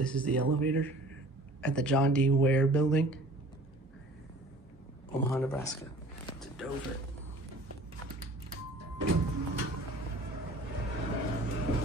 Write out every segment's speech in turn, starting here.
This is the elevator at the John D. Wear building, Omaha, Nebraska, to Dover.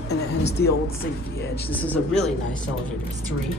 And it has the old safety edge. This is a really nice elevator, three.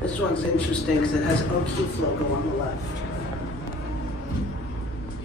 This one's interesting because it has O'Keefe logo on the left.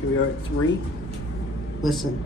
Here we are at three. Listen.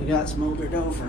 We got smoldered over.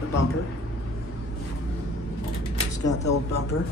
The bumper. It's got the old bumper.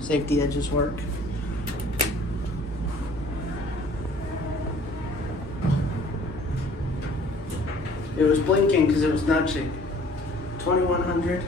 Safety edges work. It was blinking because it was nudging. 2100.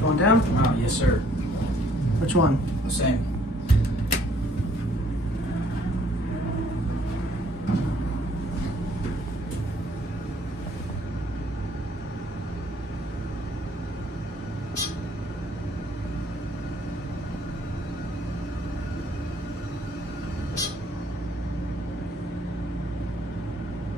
Going down? Oh, yes, sir. Which one? The same.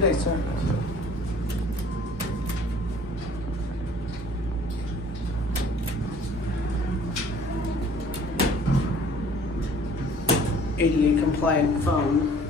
Sir. ADA compliant phone.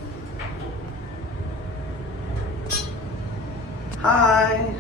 Hi.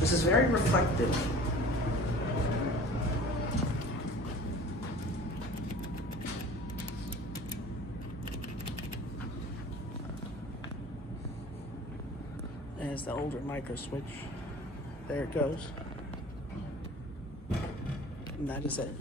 This is very reflective. There's the older micro switch. There it goes. And that is it.